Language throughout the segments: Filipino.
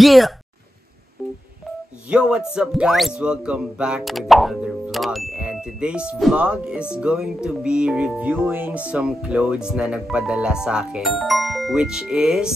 Yeah! Yo, what's up guys? Welcome back with another vlog. And today's vlog is going to be reviewing some clothes na nagpadala sa akin. Which is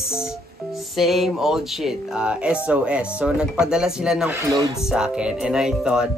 same old shit, uh, SOS. So, nagpadala sila ng clothes sa akin. And I thought,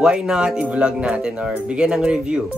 why not i-vlog natin or bigyan ng review.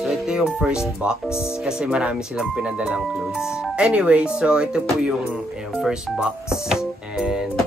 So, ito yung first box kasi marami silang pinadalang clothes. Anyway, so ito po yung, yung first box. And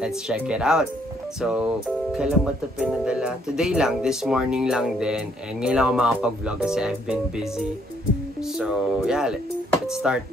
let's check it out. So, kailan ba ito pinadala? Today lang, this morning lang din. And ngayon lang ako makapag-vlog kasi I've been busy. So, yeah, let, let's start.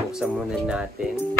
Buksan muna natin.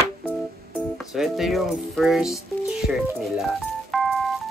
So, ito yung first shirt nila.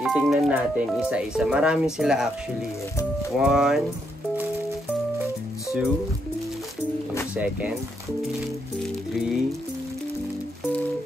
Titingnan natin isa-isa. Marami sila actually. Eh. One, two, yung second, three,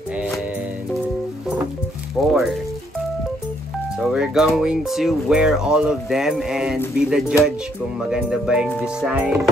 and four. So we're going to wear all of them and be the judge kung maganda ba yung design,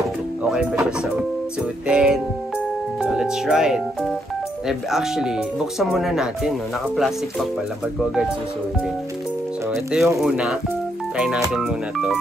okay ba siya sa suited. So let's try it. Actually, buksan muna natin, no? Naka-plastic pa pala, ba't ko agad susuotin? So, ito yung una. Try natin muna to.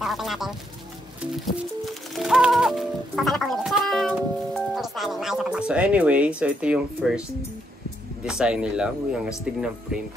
So, open natin. Oh! So, sana So anyway, so ito yung first design nila. Uy, ang astig ng print.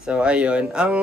So ayun, ang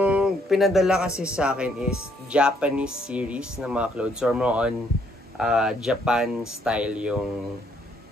pinadala kasi sa akin is Japanese series ng mga clothes or more on uh, Japan style yung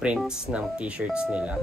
prints ng t-shirts nila.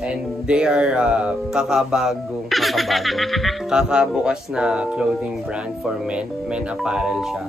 And they are uh, kakabagong, kakabagong, kakabukas na clothing brand for men. Men apparel siya.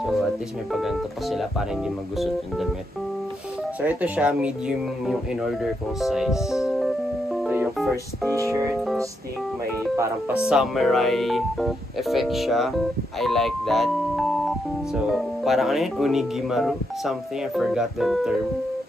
So at least may paganto pa sila para hindi magusot yung damit. So ito siya, medium yung in-order kong size. Ito yung first t-shirt, stick, may parang pa-samurai effect siya. I like that. So, parang ano yun, unigimaru, something, I forgot the term.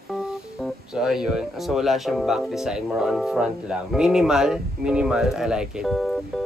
So, ayun. So, wala siyang back design, more on front lang. Minimal, minimal, I like it.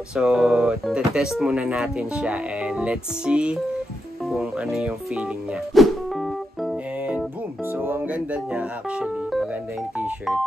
So, test muna natin siya and let's see kung ano yung feeling niya. And boom! So, ang ganda niya actually. Maganda yung t-shirt.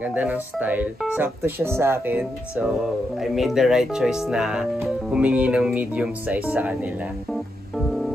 Ganda ng style. Sakto siya sa akin. So, I made the right choice na humingi ng medium size sa kanila.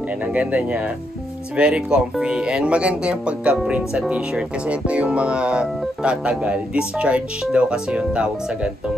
And ang ganda niya. It's very comfy. And maganda yung pagka-print sa t-shirt. Kasi ito yung mga tatagal. Discharge daw kasi yung tawag sa gantong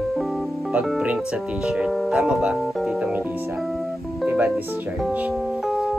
pag-print sa t-shirt. Tama ba, Tita Melissa? Diba discharge?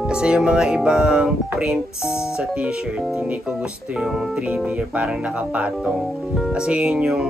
Kasi yung mga ibang prints sa t-shirt, hindi ko gusto yung 3D or parang nakapatong. Kasi yun yung,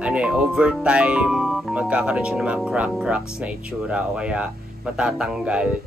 ano eh, over time, magkakaroon siya ng mga crack-cracks na itsura o kaya matatanggal.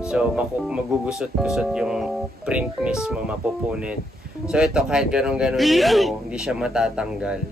So, magugusot-gusot yung print mismo, mapupunit. So, ito, kahit ganun-ganun ito, hindi siya matatanggal.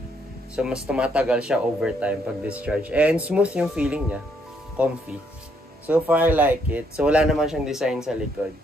So, mas tumatagal siya over time pag discharge. And smooth yung feeling niya. Comfy. So far, I like it. So, wala naman siyang design sa likod.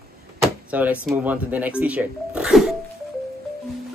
So, let's move on to the next t-shirt.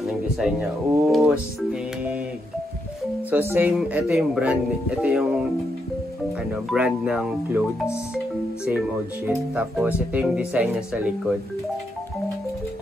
Anong design niya? Ooh, stig. So, same, ito yung brand, ito yung, ano, brand ng clothes. Same old shit. Tapos, ito yung design niya sa likod.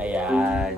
Ayan.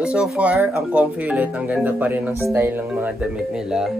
So, so far, ang comfy ulit. Ang ganda pa rin ng style ng mga damit nila.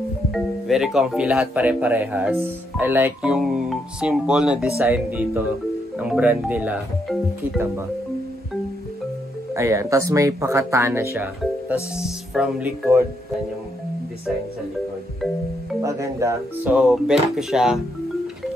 Very comfy. Lahat pare-parehas. I like yung simple na design dito ng brand nila. Kita ba? Ayan. Tapos may pakatana siya. Tapos from likod, yung design sa likod. Maganda. So, bet ko siya.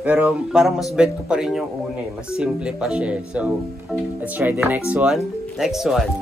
Pero parang mas bet ko pa rin yung una eh. Mas simple pa siya eh. So, let's try the next one. Next one.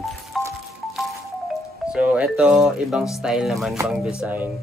So, ito, ibang style naman, ibang design.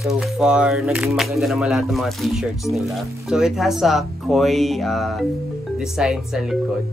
So far, naging maganda naman lahat ng mga t-shirts nila. So, it has a koi uh, design sa likod.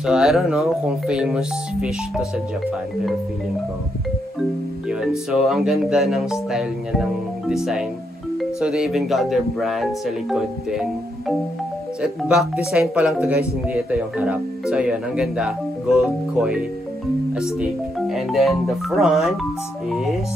So, I don't know kung famous fish to sa Japan, pero feeling ko. Yun. So, ang ganda ng style niya ng design. So, they even got their brand sa likod din. So, at back design pa lang to guys, hindi ito yung harap. So, yun. Ang ganda. Gold koi astig. And then, the front is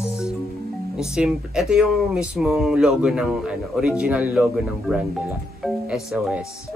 simple. Ito yung mismong logo ng, ano, original logo ng brand nila. SOS.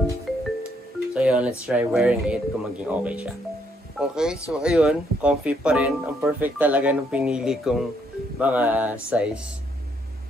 So, yun. Let's try wearing it kung maging okay siya. Okay, so ayun, comfy pa rin. Ang perfect talaga ng pinili kong mga size.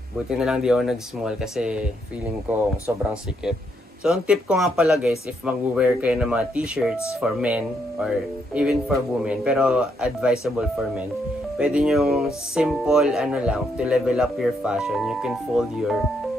Buti na lang di ako nag-small kasi feeling ko sobrang sikip. So, ang tip ko nga pala guys, if mag-wear kayo ng mga t-shirts for men or even for women, pero advisable for men, pwede nyo simple ano lang, to level up your fashion, you can fold your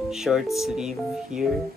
short sleeve here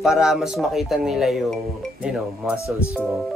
para mas makita nila yung, you know, muscles mo.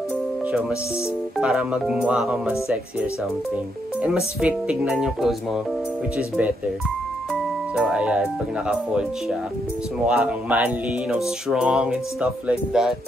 So, mas, para magmukha kang mas sexy or something. And mas fit tignan yung clothes mo, which is better. So, ayan, pag naka-fold siya, mas mukha kang manly, you know, strong and stuff like that.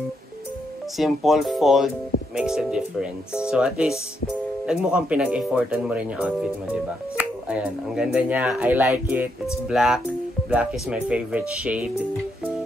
Simple fold makes a difference. So, at least, nagmukhang pinag-effortan mo rin yung outfit mo, di ba? So, ayan, ang ganda niya. I like it. It's black. Black is my favorite shade.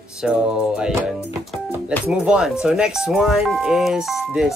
So, ayun. Let's move on. So, next one is this.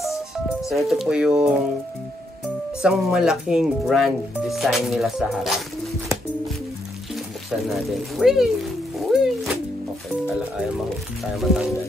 So, ito po yung isang malaking brand design nila sa harap. Buksan natin. Whee! Whee! Okay, ala, ayaw, ma ayaw matanggal.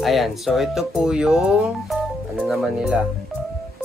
Ayan, so ito po yung ano naman nila.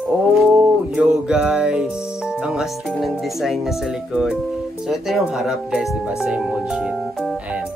Oh, yo guys! Ang astig ng design niya sa likod. So, ito yung harap guys, di ba? Same old shit. Ayan.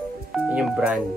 Yun yung brand.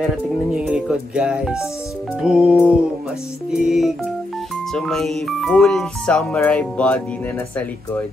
Pero tingnan nyo yung likod guys. Boom! Astig! So, may full samurai body na nasa likod.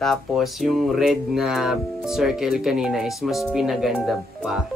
Tapos, yung red na circle kanina is mas pinaganda pa.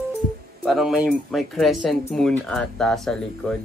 Parang may, may crescent moon ata sa likod.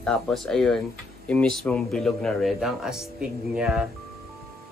Tapos, ayun, yung mismong bilog na red. Ang astig niya.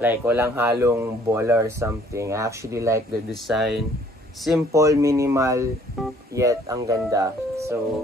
Like, walang halong bola or something. I actually like the design. Simple, minimal, yet ang ganda. So,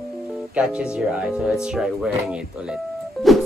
catches your eye. So, let's try wearing it ulit.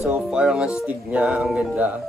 So, parang astig niya. Ang ganda.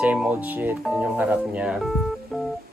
Same old shit. Yun yung harap niya.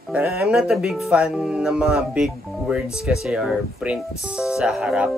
Pero I'm not a big fan ng mga big words kasi or prints sa harap.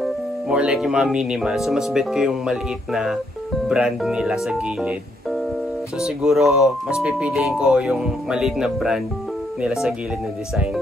More like yung mga minimal. So, mas bet ko yung maliit na brand nila sa gilid. So, siguro, mas pipiliin ko yung maliit na brand nila sa gilid na design.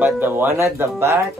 But the one at the back,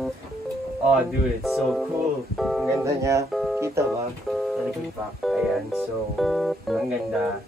oh dude, it's so cool. Ang ganda niya. Kita ba? Nalikipak. Ayan, so, ang ganda.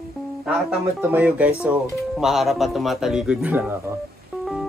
Nakatamad tumayo guys, so maharap at tumataligod na lang ako.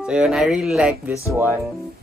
So yun, I really like this one.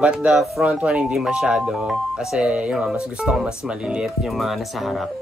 But the front one hindi masyado. Kasi yun nga, mas gusto ko mas maliliit yung mga nasa harap.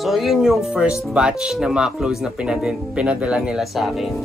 So yun yung first batch na mga clothes na pinadin, pinadala nila sa akin.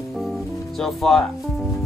So far,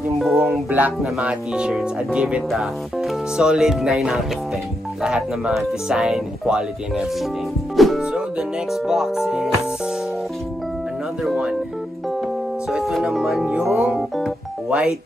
yung buong black na mga t-shirts, I'd give it a solid 9 out of 10. Lahat ng mga design, quality, and everything. So the next box is another one. So ito naman yung white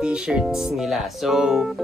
t-shirts nila. So,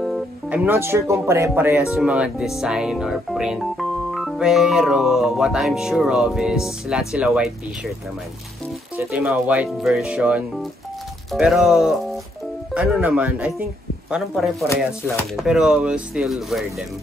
I'm not sure kung pare-parehas yung mga design or print. Pero, what I'm sure of is, lahat sila white t-shirt naman. So, ito yung mga white version. Pero, ano naman, I think, parang pare-parehas lang din. Pero, we'll still wear them.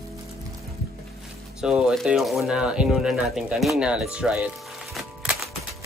So, ito yung una, inuna natin kanina. Let's try it.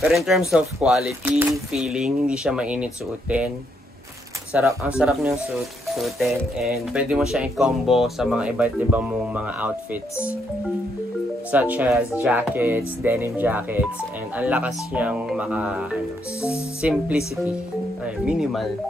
Pero in terms of quality, feeling, hindi siya mainit suotin. Sarap, ang sarap niyang suit, suotin and pwede mo siyang i-combo sa mga iba't ibang mong mga outfits such as jackets, denim jackets, and ang lakas niyang maka, ano, simplicity, ay, minimal.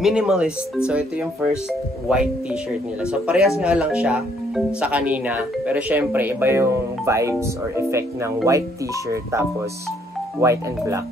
Minimalist. So, ito yung first white t-shirt nila. So, parehas nga lang siya sa kanina. Pero, syempre, iba yung vibes or effect ng white t-shirt tapos white and black.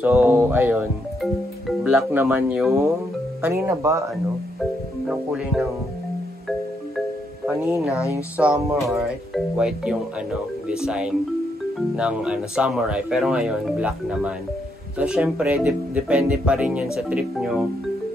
So, ayun. Black naman yung... Kanina ba, ano? Anong kulay ng... Kanina, yung samurai. White yung, ano, design ng, ano, samurai. Pero ngayon, black naman. So, syempre, de- depende pa rin yan sa trip nyo.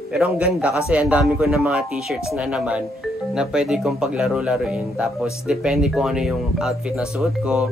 Pero ang ganda kasi ang dami ko ng mga t-shirts na naman na pwede kong paglaro-laruin. Tapos, depende kung ano yung outfit na suot ko.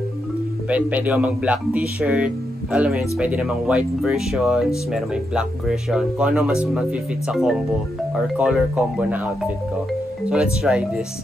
Pwede, pwede ko mag black t-shirt. Alam mo yun, pwede namang white versions. Meron may black version. Kung ano mas mag-fit sa combo or color combo na outfit ko. So, let's try this.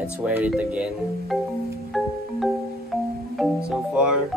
Let's wear it again. So far,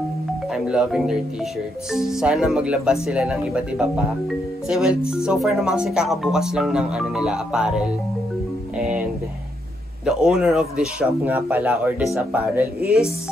I'm loving their t-shirts. Sana maglabas sila ng iba't iba pa. Kasi well, so far naman kasi kakabukas lang ng ano nila, apparel. The owner of this shop nga pala or this apparel is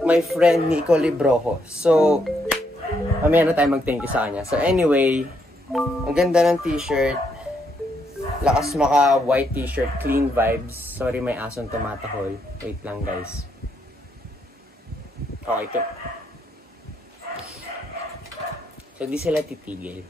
my friend Nico Librojo. So, mamaya na tayo mag-thank you sa kanya. So anyway, ang ganda ng t-shirt. Lakas maka white t-shirt, clean vibes. Sorry, may asong tumatahol. Wait lang guys. Okay, ito. So, di sila titigil.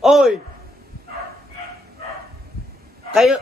Oy! Kayo,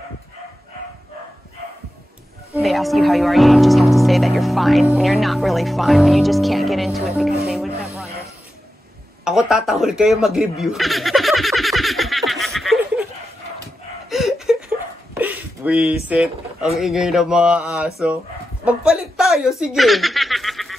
They ask you how you are, you just have to say that you're fine when you're not really fine, but you just can't get into it because they would never understand. Ako tatahol kayo mag-review. Wisit. Ang ingay ng mga aso. Magpalit tayo, sige.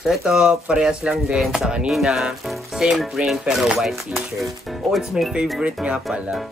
So ito, parehas lang din sa kanina. Same print pero white t-shirt. Oh, it's my favorite nga pala.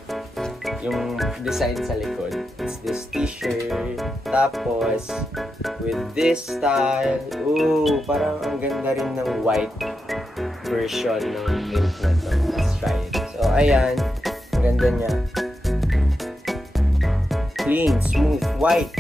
Yung design sa likod. It's this t-shirt. Tapos, with this style. Ooh, parang ang ganda rin ng white version ng print na to. Let's try it. So, ayan. Ang ganda niya. Clean, smooth, white.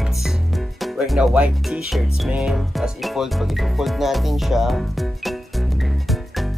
Wearing na white t-shirts, man. Tapos i-fold. Pag i-fold natin siya,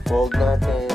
fold natin.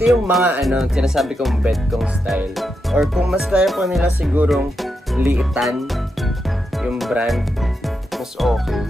Ito yung mga ano, sinasabi kong bet kong style. Or kung mas kaya po nila sigurong liitan yung brand, mas okay.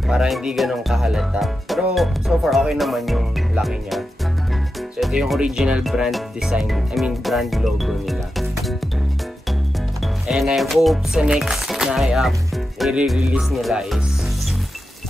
Para hindi ganun kahalata. Pero so far okay naman yung laki niya. So ito yung original brand design, I mean brand logo nila. And I hope sa next na up, i-release nila is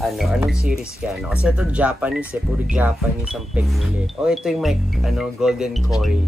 ano, anong series ka, ano? Kasi ito Japanese eh, puro Japanese ang peg nila. eh. Oh, ito yung may, ano, Golden Koi.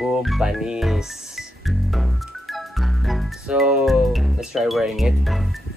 Boom, panis. So, let's try wearing it.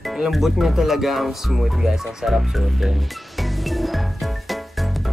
Ang lambot niya talaga, ang smooth guys, ang sarap suotin.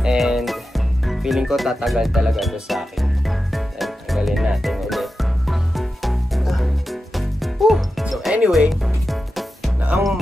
And, feeling ko tatagal talaga to sa akin. Tanggalin natin ulit. Whew. So, anyway,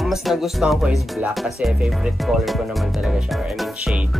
mas nagustuhan ko is black kasi favorite color ko naman talaga siya, or I mean shade.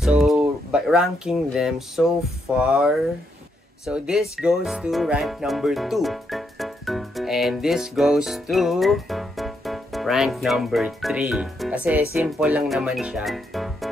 So, by ranking them so far, so this goes to rank number 2. And this goes to rank number 3. Kasi simple lang naman siya.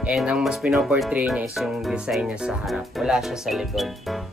And ang mas pinoportray niya is yung design niya sa harap. Wala siya sa likod.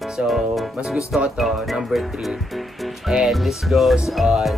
So, mas gusto ko to, number 3. And this goes on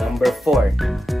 number 4.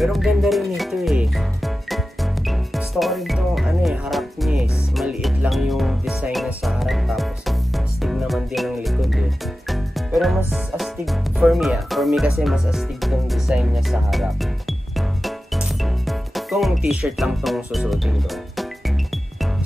Pero ang ganda rin ito eh. Gusto ko rin to, ano eh, harap niya eh. Maliit lang yung design niya sa harap. Tapos, astig naman din ang likod eh. Pero mas astig, for me ah. For me kasi mas astig tong design niya sa harap. Kung t-shirt lang tong susutin ko.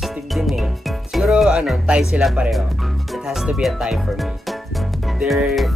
Astig din eh. Siguro, ano, tie sila pareho. It has to be a tie for me. They're,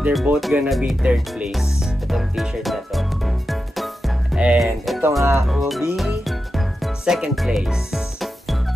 they're both gonna be third And ito nga will be second place.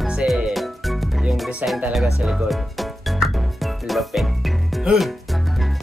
Kasi yung design talaga sa likod. Lupit.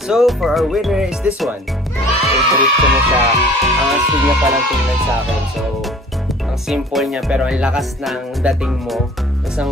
So, for our winner is this one. Favorite ko na siya. Ang astig na palang tingnan sa akin. So, ang simple niya pero ang lakas ng dating mo. Tapos ang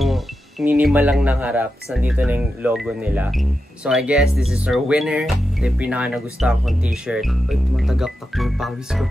minimal lang ng harap. Tapos nandito na yung logo nila. So, I guess this is our winner. Ito yung pinaka nagustuhan kong t-shirt. Uy, matagak-tak yung pawis ko.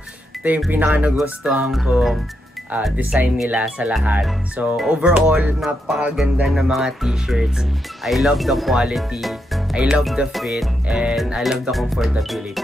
Ito yung pinaka nagustuhan kong ah, design nila sa lahat. So, overall, napakaganda ng mga t-shirts. I love the quality. I love the fit. And I love the comfortability.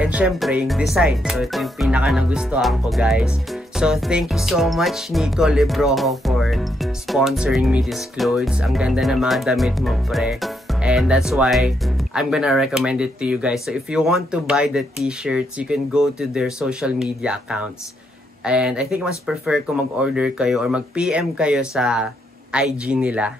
And syempre, yung design. So, ito yung pinaka nagustuhan ko, guys. So, thank you so much, Nico Lebrojo, for sponsoring me these clothes. Ang ganda ng mga damit mo, pre. And that's why I'm gonna recommend it to you guys. So, if you want to buy the t-shirts, you can go to their social media accounts. And I think mas prefer kung mag-order kayo or mag-PM kayo sa IG nila.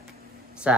Sa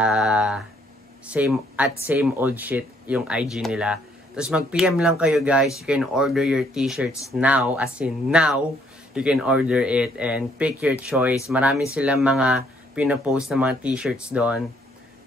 same at same old shit yung IG nila. Tapos mag-PM lang kayo guys. You can order your t-shirts now. As in now, you can order it and pick your choice. Marami silang mga pinopost na mga t-shirts doon.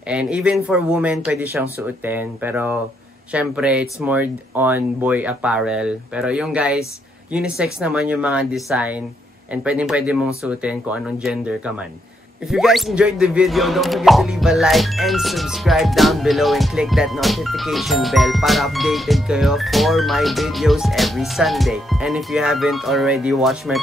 And even for women, pwede siyang suotin. Pero syempre, it's more on boy apparel. Pero yung guys, unisex naman yung mga design and pwedeng pwede mong suotin kung anong gender ka man. If you guys enjoyed the video, don't forget to leave a like and subscribe down below and click that notification bell para updated kayo for my videos every Sunday. And if you haven't already watched my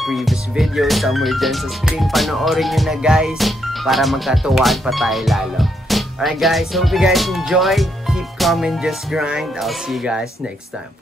previous video, somewhere dyan sa screen, panoorin nyo na guys para magkatuwaan pa tayo lalo. Alright guys, hope you guys enjoyed. Keep and just grind. I'll see you guys next time.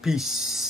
Peace.